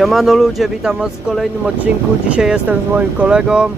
Siemano ludzie, witam was w kolejnym odcinku. Dzisiaj jestem z moim kolegą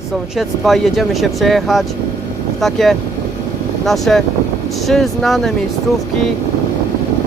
z sąsiedztwa i jedziemy się przejechać w takie nasze trzy znane miejscówki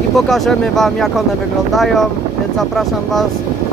i pokażemy wam jak one wyglądają, więc zapraszam was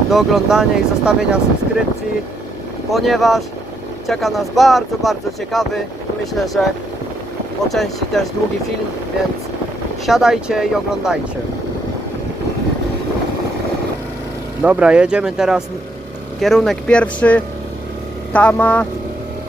do oglądania i zostawienia subskrypcji, ponieważ czeka nas bardzo, bardzo ciekawy, myślę, że po części też długi film, więc siadajcie i oglądajcie. Dobra, jedziemy teraz. Kierunek pierwszy. Tama.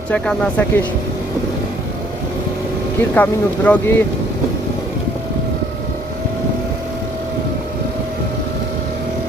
Czeka nas jakieś kilka minut drogi.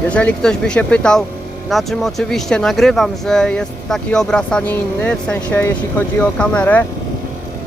Jeżeli ktoś by się pytał, na czym oczywiście nagrywam, że jest taki obraz, a nie inny, w sensie jeśli chodzi o kamerę,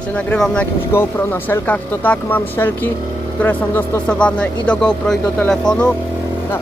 czy nagrywam na jakimś GoPro na szelkach, to tak, mam szelki, które są dostosowane i do GoPro i do telefonu.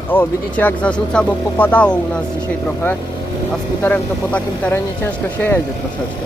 O, widzicie jak zarzuca, bo popadało u nas dzisiaj trochę, a skuterem to po takim terenie ciężko się jedzie troszeczkę.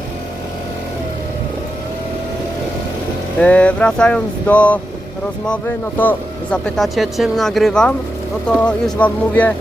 E, wracając do rozmowy, no to zapytacie czym nagrywam, no to już Wam mówię,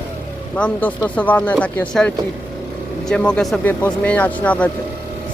mam dostosowane takie szelki, gdzie mogę sobie pozmieniać nawet,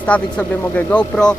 stawić sobie mogę GoPro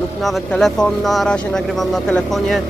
lub nawet telefon, na razie nagrywam na telefonie,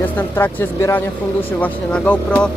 jestem w trakcie zbierania funduszy właśnie na GoPro,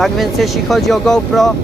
Tak więc jeśli chodzi o GoPro,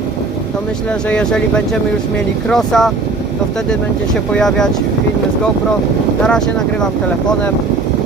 to myślę, że jeżeli będziemy już mieli crossa, to wtedy będzie się pojawiać filmy z GoPro. Na razie nagrywam telefonem.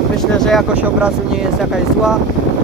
Myślę, że jakość obrazu nie jest jakaś zła.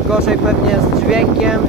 Gorzej pewnie z dźwiękiem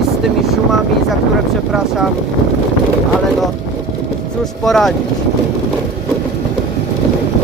i z tymi szumami, za które przepraszam. Ale no, cóż poradzić.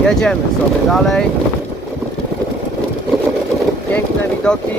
Jedziemy sobie dalej. Piękne widoki.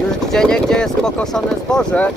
Już gdzie niegdzie jest pokoszone zboże.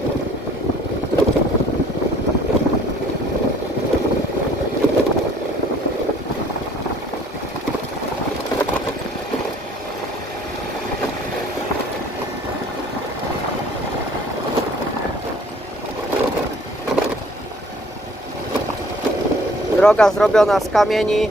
Droga zrobiona z kamieni,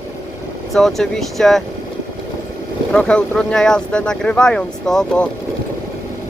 co oczywiście trochę utrudnia jazdę nagrywając to, bo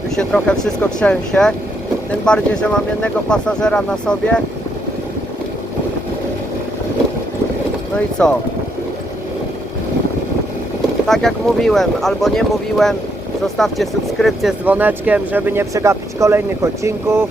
tu się trochę wszystko trzęsie. Tym bardziej, że mam jednego pasażera na sobie. No i co? Tak jak mówiłem, albo nie mówiłem, zostawcie subskrypcję z dzwoneczkiem, żeby nie przegapić kolejnych odcinków.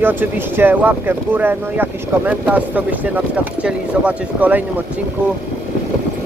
I oczywiście łapkę w górę, no i jakiś komentarz, co byście na przykład chcieli zobaczyć w kolejnym odcinku.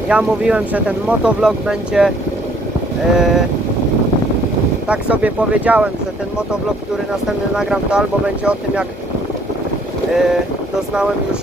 Ja mówiłem, że ten motovlog będzie e, tak sobie powiedziałem, że ten motovlog, który następny nagram, to albo będzie o tym, jak e, doznałem już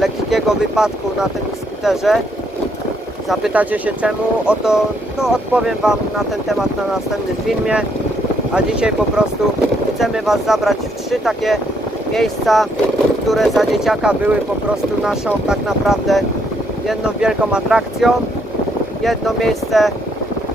lekkiego wypadku na tym skuterze. Zapytacie się czemu, oto no, odpowiem Wam na ten temat na następnym filmie. A dzisiaj po prostu chcemy Was zabrać w trzy takie miejsca, które za dzieciaka były po prostu naszą tak naprawdę jedną wielką atrakcją. Jedno miejsce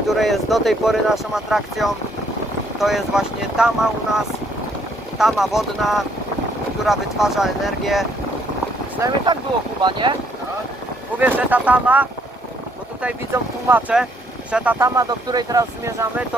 które jest do tej pory naszą atrakcją. To jest właśnie tama u nas, tama wodna, która wytwarza energię. Przynajmniej tak było Kuba, nie? Mówię, że ta tama, bo tutaj widzą tłumacze, że ta tama, do której teraz zmierzamy, to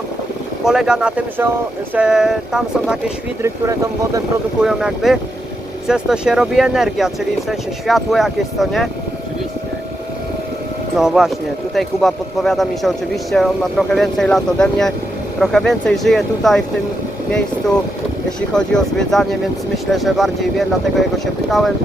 polega na tym, że, że tam są takie świdry, które tą wodę produkują jakby. Przez to się robi energia, czyli w sensie światło jakieś, co nie? No właśnie, tutaj Kuba podpowiada mi, że oczywiście on ma trochę więcej lat ode mnie, trochę więcej żyje tutaj w tym miejscu, jeśli chodzi o zwiedzanie, więc myślę, że bardziej wie, dlatego jego się pytałem.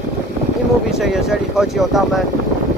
I mówi, że jeżeli chodzi o tamę,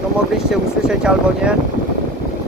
to mogliście usłyszeć albo nie.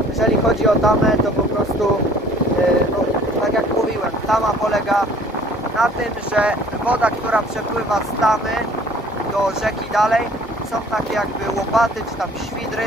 Jeżeli chodzi o tamę, to po prostu, yy, no, tak jak mówiłem, tama polega na tym, że woda, która przepływa z tamy do rzeki dalej, są takie jakby łopaty czy tam świdry,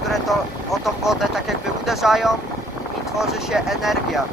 które to o tą wodę tak jakby uderzają i tworzy się energia,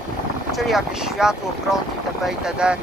czyli jakieś światło, prąd itp. itd.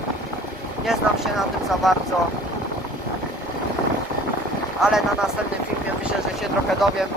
Nie znam się na tym za bardzo, ale na następnym filmie myślę, że się trochę dowiem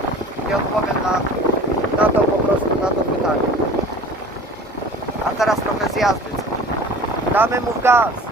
i odpowiem na, na to po prostu, na to pytanie. A teraz trochę zjazdy. co? Damy mu w gaz.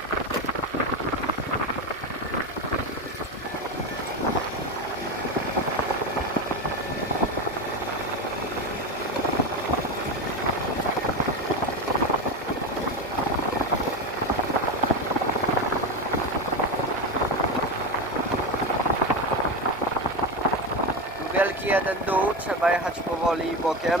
Jeden dół, trzeba jechać powoli bokiem.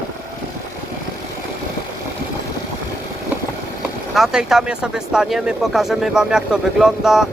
Na tej tamie sobie staniemy, pokażemy wam jak to wygląda.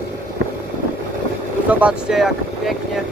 Tu zobaczcie jak pięknie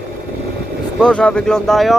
zboża wyglądają.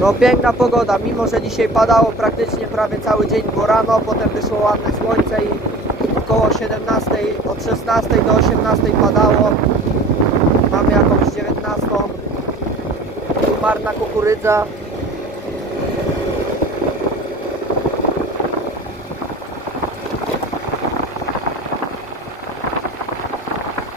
No piękna pogoda, mimo że dzisiaj padało praktycznie prawie cały dzień, bo rano, potem wyszło ładne słońce i około 17, od 16 do 18 padało. Mamy jakąś 19. Tu marna kukurydza.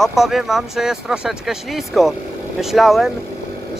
No powiem wam, że jest troszeczkę ślisko. Myślałem,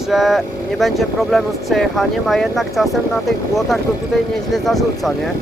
że nie będzie problemu z przejechaniem, a jednak czasem na tych błotach to tutaj nieźle zarzuca, nie?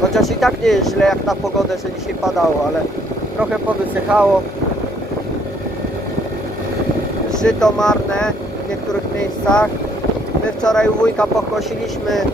Chociaż i tak nie jest źle jak na pogodę, że dzisiaj padało, ale trochę powysychało. Żyto marne w niektórych miejscach. My wczoraj u wujka pokosiliśmy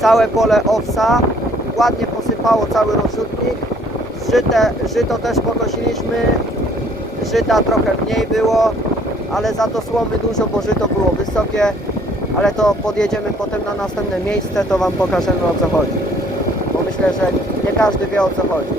całe pole owsa. Ładnie posypało cały rozrzutnik. Żyte, żyto też pokosiliśmy. Żyta trochę mniej było, ale za to słomy dużo, bo żyto było wysokie. Ale to podjedziemy potem na następne miejsce, to Wam pokażemy o co chodzi. Bo myślę, że nie każdy wie o co chodzi.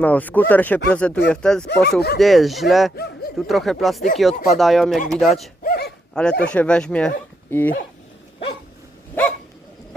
No, skuter się prezentuje w ten sposób, nie jest źle. Tu trochę plastiki odpadają, jak widać, ale to się weźmie i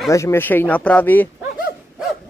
weźmie się i naprawi.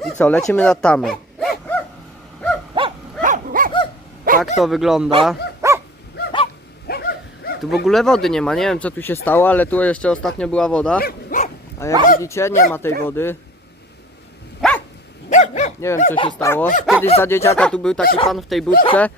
I co, lecimy na tamę. Tak to wygląda. Tu w ogóle wody nie ma, nie wiem co tu się stało, ale tu jeszcze ostatnio była woda. A jak widzicie, nie ma tej wody. Nie wiem co się stało. Kiedyś za dzieciaka tu był taki pan w tej budce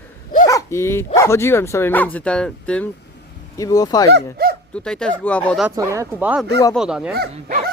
i chodziłem sobie między te, tym i było fajnie. Tutaj też była woda, co nie Kuba? Była woda, nie?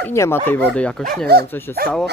I nie ma tej wody jakoś, nie wiem co się stało.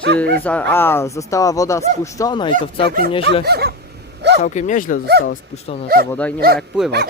Czy za, a, została woda spuszczona i to w całkiem nieźle, całkiem nieźle została spuszczona ta woda i nie ma jak pływać.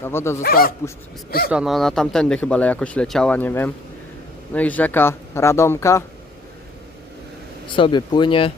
Ta woda została spusz- spuszczona, ona tamtędy chyba le- jakoś leciała, nie wiem. No i rzeka Radomka sobie płynie.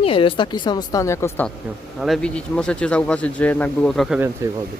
Nie, jest taki sam stan jak ostatnio, ale widzieć, możecie zauważyć, że jednak było trochę więcej wody.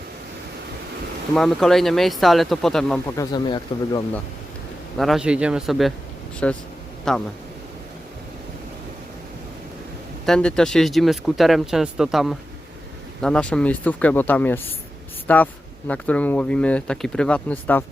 Tu mamy kolejne miejsca, ale to potem wam pokażemy jak to wygląda. Na razie idziemy sobie przez tamę. Tędy też jeździmy skuterem często tam na naszą miejscówkę, bo tam jest staw, na którym łowimy taki prywatny staw,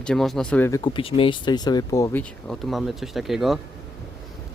gdzie można sobie wykupić miejsce i sobie połowić. O, tu mamy coś takiego.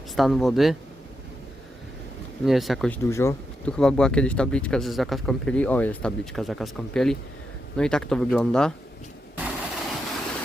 Stan wody. Nie jest jakoś dużo. Tu chyba była kiedyś tabliczka, że zakaz kąpieli. O, jest tabliczka zakaz kąpieli. No i tak to wygląda.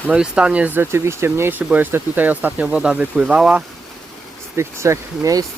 No i stan jest rzeczywiście mniejszy, bo jeszcze tutaj ostatnio woda wypływała z tych trzech miejsc.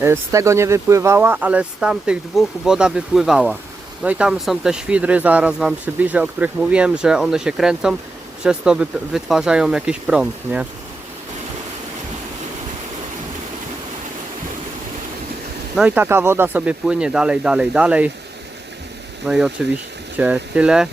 E, Z tego nie wypływała, ale z tamtych dwóch woda wypływała. No i tam są te świdry, zaraz Wam przybliżę, o których mówiłem, że one się kręcą, przez to wytwarzają jakiś prąd, nie? No i taka woda sobie płynie dalej, dalej, dalej. No i oczywiście tyle.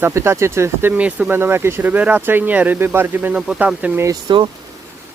Zapytacie, czy w tym miejscu będą jakieś ryby? Raczej nie, ryby bardziej będą po tamtym miejscu.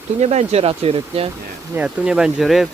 Tu nie będzie raczej ryb, nie? Nie, nie tu nie będzie ryb.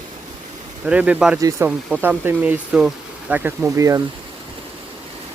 Ryby bardziej są po tamtym miejscu, tak jak mówiłem.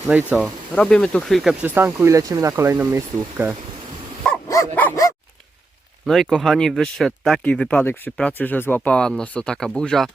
No i co? Robimy tu chwilkę przystanku i lecimy na kolejną miejscówkę. No i kochani, wyszedł taki wypadek przy pracy, że złapała nas to taka burza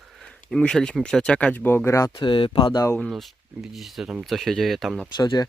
i musieliśmy przeczekać, bo grad y, padał. No, widzicie tam co się dzieje tam na przodzie.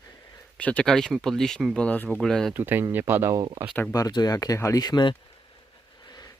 Przeczekaliśmy pod liśćmi, bo nasz w ogóle tutaj nie padał aż tak bardzo jak jechaliśmy.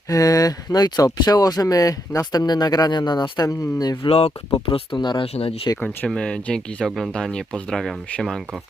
E, No i co, przełożymy następne nagrania na następny vlog. Po prostu na razie na dzisiaj kończymy. Dzięki za oglądanie, pozdrawiam, siemanko.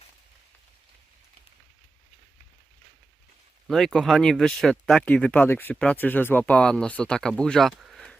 No i kochani, wyszedł taki wypadek przy pracy, że złapała nas to taka burza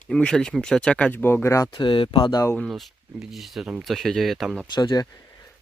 i musieliśmy przeczekać, bo grad y, padał. No, widzicie tam co się dzieje tam na przodzie.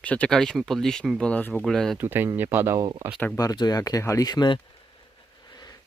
Przeczekaliśmy pod liśćmi, bo nas w ogóle tutaj nie padał aż tak bardzo jak jechaliśmy.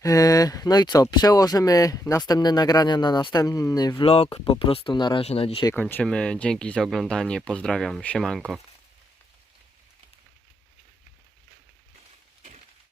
E, No i co, przełożymy następne nagrania na następny vlog. Po prostu na razie na dzisiaj kończymy. Dzięki za oglądanie, pozdrawiam, siemanko.